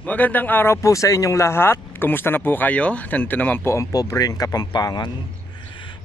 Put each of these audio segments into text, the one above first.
Magandang araw po sa inyong lahat. Kumusta na po kayo? Nandito naman po ang pobreng Kapampangan.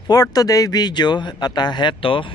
For today video at uh, heto,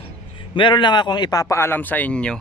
meron lang akong ipapaalam sa inyo.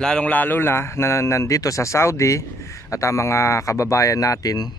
Lalong lalo na na nandito sa Saudi at ang mga kababayan natin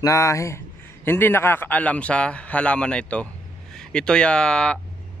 na hindi nakakaalam sa halaman na ito. Ito ya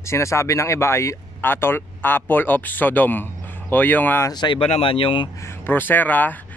sinasabi ng iba ay atol, apple of Sodom o yung uh, sa iba naman yung Procera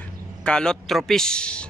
calotropis.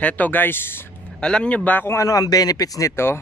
Heto guys, alam nyo ba kung ano ang benefits nito?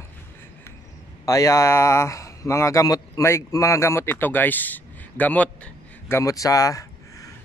Ay uh, mga gamot, may mga gamot ito guys. Gamot, gamot sa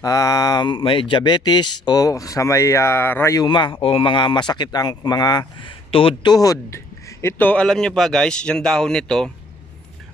uh, may diabetes o sa may uh, rayuma o mga masakit ang mga tuhod-tuhod. Ito, alam nyo ba guys, yung dahon nito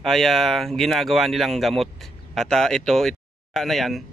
ay uh, ginagawa nilang gamot. At uh, ito, ito na yan,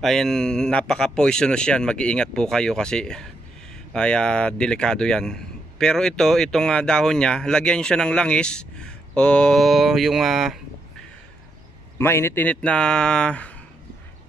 ay napaka poisonous yan. Mag-iingat po kayo kasi ay uh, delikado yan. Pero ito itong uh, dahon niya lagyan siya ng langis o yung uh, mainit-init na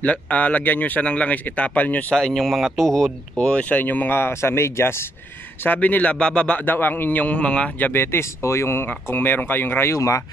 uh, lagyan nyo siya ng langis itapal nyo sa inyong mga tuhod o sa inyong mga sa medyas. Sabi nila bababa daw ang inyong mga diabetes o yung kung meron kayong rayuma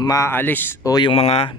maalis o yung mga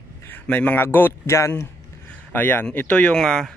may mga goat dyan Ayan, ito yung uh,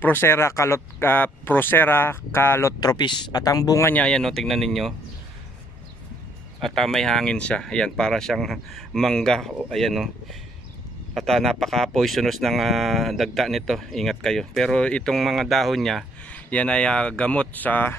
Procera calot uh, Procera calotropis at ang bunga niya ayan oh, tingnan niyo. At uh, may hangin siya. Ayan, para siyang mangga. Oh, ayan oh. At uh, napaka-poisonous ng uh, dagta nito. Ingat kayo. Pero itong mga dahon niya, yan ay uh, gamot sa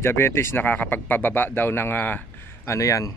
diabetes nakakapagpababa daw ng uh, ano yan,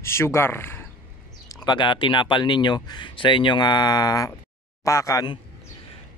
sugar. Pag uh, tinapal ninyo sa inyong uh, pakan,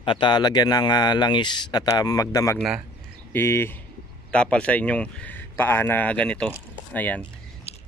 at uh, lagyan ng uh, langis at uh, magdamag na itapal sa inyong paa na ganito. Ayan.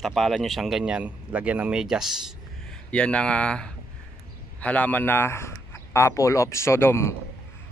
Tapalan nyo siyang ganyan. Lagyan ng medyas. Yan ang uh, halaman na apple of Sodom.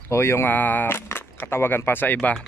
O yung uh, katawagan pa sa iba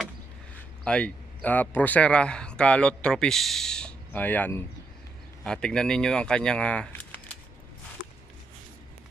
ay uh, Procera calotropis. Ayan. Uh, tignan ninyo ang kanyang uh,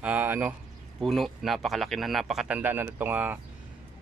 uh, ano puno napakalaki na napakatanda na itong uh,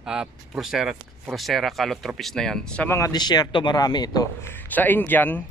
uh, Procera, Procera calotropis na yan. Sa mga disyerto marami ito. Sa Indian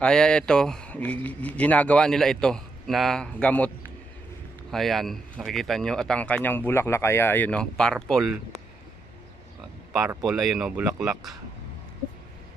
ay ito ginagawa nila ito na gamot. Ayan nakikita nyo. At ang kanyang bulaklak ay ayun no purple. Purple ayun no bulaklak.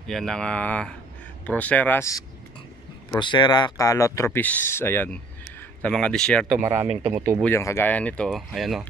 Yan ang uh, Proceras Procera calotropis. Ayan sa mga disyerto maraming tumutubo yan kagaya nito ayan o.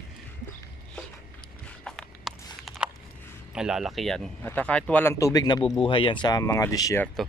Lalaki yan. At kahit walang tubig nabubuhay yan sa mga disyerto.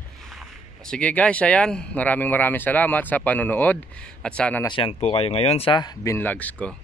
Sige guys ayan. Maraming maraming salamat sa panonood. At sana nasyan po kayo ngayon sa binlogs ko.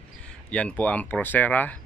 Yan po ang Procera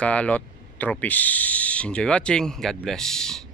Calotropis enjoy watching. God bless